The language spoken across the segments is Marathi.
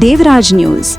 देवराज न्यूज.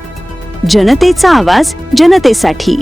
जनतेचा आवाज जनतेसाठी.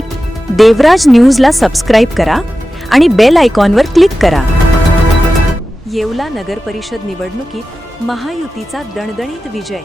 देवराज न्यूजला सबस्क्राईब करा आणि बेल आयकॉनवर क्लिक करा. येवला नगर परिषद निवडणुकीत महायुतीचा दणदणीत विजय.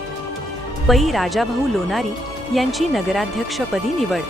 पै राजाभाऊ लोणारी यांची नगराध्यक्षपदी निवड.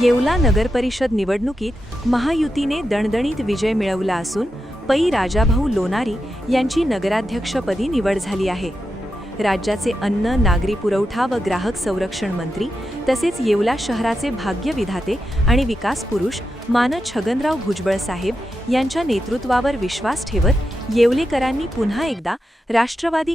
येवला नगर परिषद निवडणुकीत महायुतीने दणदणीत विजय मिळवला असून पै राजाभाऊ लोणारी यांची नगराध्यक्षपदी निवड झाली आहे. राज्याचे अन्न नागरी पुरवठा व ग्राहक संरक्षण मंत्री तसेच येवला शहराचे भाग्य विधाते आणि विकास पुरुष मान छगनराव भुजबळ साहेब यांच्या नेतृत्वावर विश्वास ठेवत येवलेकरांनी पुन्हा एकदा राष्ट्रवादी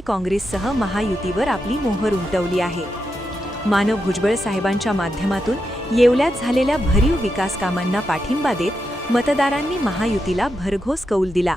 काँग्रेससह महायुतीवर आपली मोहर उमटवली आहे. मानव भुजबळ साहेबांच्या माध्यमातून येवल्यात झालेल्या भरीव विकास कामांना पाठिंबा देत मतदारांनी महायुतीला भरघोस कौल दिला.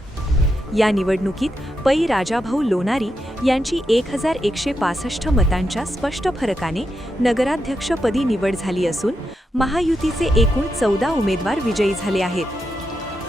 या निवडणुकीत पै राजाभाऊ लोणारी यांची एक हजार एकशे पासष्ट मतांच्या स्पष्ट फरकाने नगराध्यक्षपदी निवड झाली असून महायुतीचे एकूण चौदा उमेदवार विजयी झाले आहेत.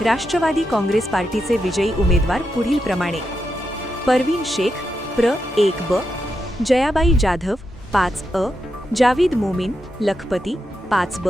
राष्ट्रवादी काँग्रेस पार्टीचे विजयी उमेदवार पुढीलप्रमाणे परवीन शेख प्र. एक ब. जयाबाई जाधव पाच अ. जावीद मोमीन लखपती पाच ब.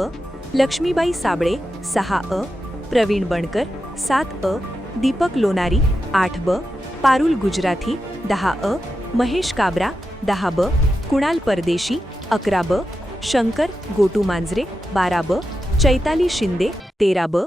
लक्ष्मीबाई साबळे सहा अ. प्रवीण बणकर सात अ. दीपक लोणारी आठ ब पारुल गुजराथी दहा अ महेश काबरा दहा ब कुणाल परदेशी अकरा ब शंकर गोटू मांजरे बारा ब चैताली शिंदे तेरा ब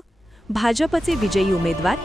भाजपचे विजयी उमेदवार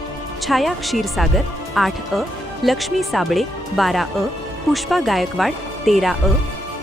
छाया क्षीरसागर आठ अ लक्ष्मी साबळे बारा अ पुष्पा गायकवाड तेरा अ.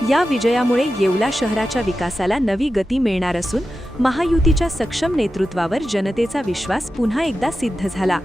या विजयामुळे येवला शहराच्या विकासाला नवी गती मिळणार असून महायुतीच्या सक्षम नेतृत्वावर जनतेचा विश्वास पुन्हा एकदा सिद्ध झाला.